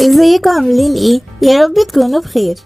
ازيكم؟ عاملين إيه؟ يا رب تكونوا بخير.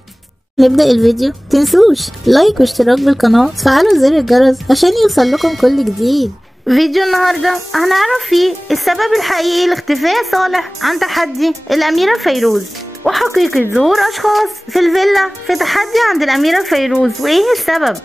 نبدأ الفيديو؟ تنسوش like واشتراك بالقناة وتفعلوا زر الجرس عشان يوصل لكم كل جديد. فيديو النهاردة هنعرف فيه السبب الحقيقي لاختفاء صالح عن تحدي الأميرة فيروز. وحقيقة ظهور أشخاص في الفيلا في تحدي عند الأميرة فيروز. وإيه السبب؟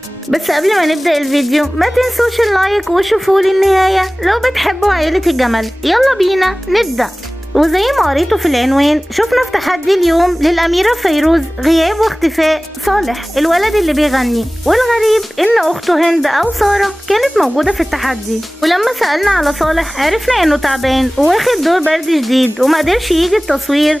بس قبل ما نبدأ الفيديو ما تنسوش ال like وشوفوا للنهاية لو بتحبوا عائلة الجمل يلا بينا نبدأ. وزي ما قريته في العنوان شفنا في تحدي اليوم للأميرة فيروز غياب واختفاء صالح الولد اللي بيغني والغريب إن أخته هند أو سارة كانت موجودة في التحدي ولما سألنا على صالح عرفنا إنه تعبان وواخد دور برد شديد ومقدرش يجي التصوير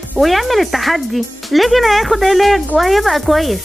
ويعمل التحدي لكن هياخد علاج وهيبقى كويس.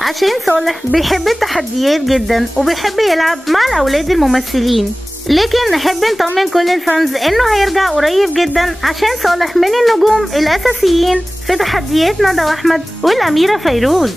عشان صالح بيحب التحديات جدا وبيحب يلعب مع الأولاد الممثلين. لكن نحب نطمن كل الفانز إنه هيرجع قريب جدا عشان صالح من النجوم الأساسيين في تحديات ندى واحمد والأميرة فيروز.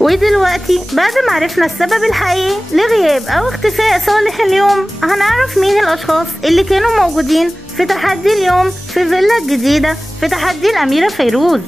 ودلوقتي بعد ما عرفنا السبب الحقيقي لغياب أو اختفاء صالح اليوم هنعرف مين الأشخاص اللي كانوا موجودين في تحدي اليوم في فيلا الجديدة في تحدي الأميرة فيروز.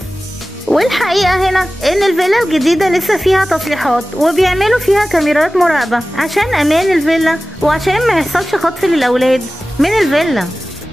والحقيقة هنا إن الفيلا الجديدة لسه فيها تصليحات وبيعملوا فيها كاميرات مراقبة عشان أمان الفيلا وعشان ما يحصلش خطف للأولاد من الفيلا.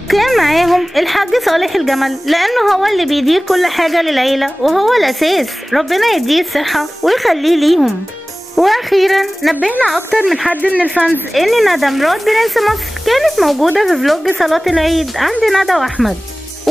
كان معاهم الحاج صالح الجمل لأنه هو اللي بيدير كل حاجة للعيلة وهو الأساس. ربنا يديه الصحة ويخليه ليهم. وأخيرا نبهنا أكتر من حد من ال fans إن ندى مرات برنس مصر كانت موجودة في vlog صلاة العيد عند ندى وأحمد.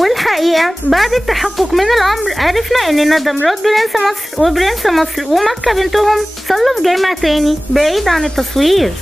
والحقيقة بعد التحقق من الأمر عرفنا إن ندى مرات برنس مصر وبرنس مصر ومكة بنتهم صلوا في جامع تاني بعيد عن التصوير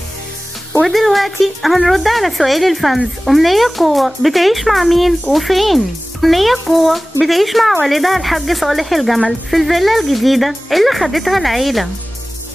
ودلوقتي هنرد على سؤال الفانز أمنية قوة بتعيش مع مين وفين؟ أمنية قوة بتعيش مع والدها الحاج صالح الجمل في الفيلا الجديدة اللي خدتها العيلة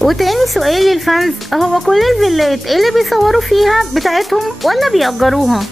وتاني سؤال للفانز هو كل الفيلات اللي بيصوروا فيها بتاعتهم ولا بيأجروها؟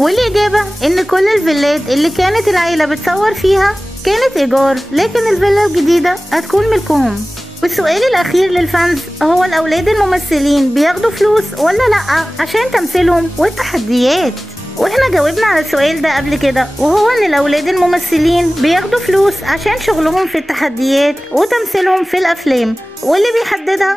والإجابة إن كل الفيلات اللي كانت العيلة بتصور فيها كانت إيجار لكن الفيلا الجديدة هتكون ملكهم والسؤال الأخير للفانز هو الأولاد الممثلين بياخدوا فلوس ولا لأ عشان تمثيلهم والتحديات؟ وإحنا جاوبنا على السؤال ده قبل كده وهو إن الأولاد الممثلين بياخدوا فلوس عشان شغلهم في التحديات وتمثيلهم في الأفلام. واللي بيحددها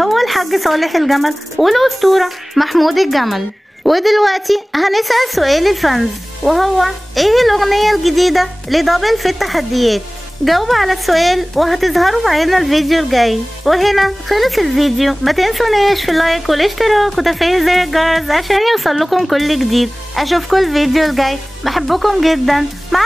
هو الحاج صالح الجمل والأسطورة محمود الجمل. ودلوقتي هنسأل سؤال الفانز وهو إيه الأغنية الجديدة لدبل في التحديات؟ جاوبوا على السؤال وهتظهروا معانا الفيديو الجاي. وهنا خلص الفيديو ما تنسوناش في اللايك والاشتراك وتفعيل زر الجرس عشان يوصل لكم كل جديد. أشوفكم الفيديو الجاي بحبكم جدا. مع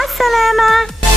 السلامة.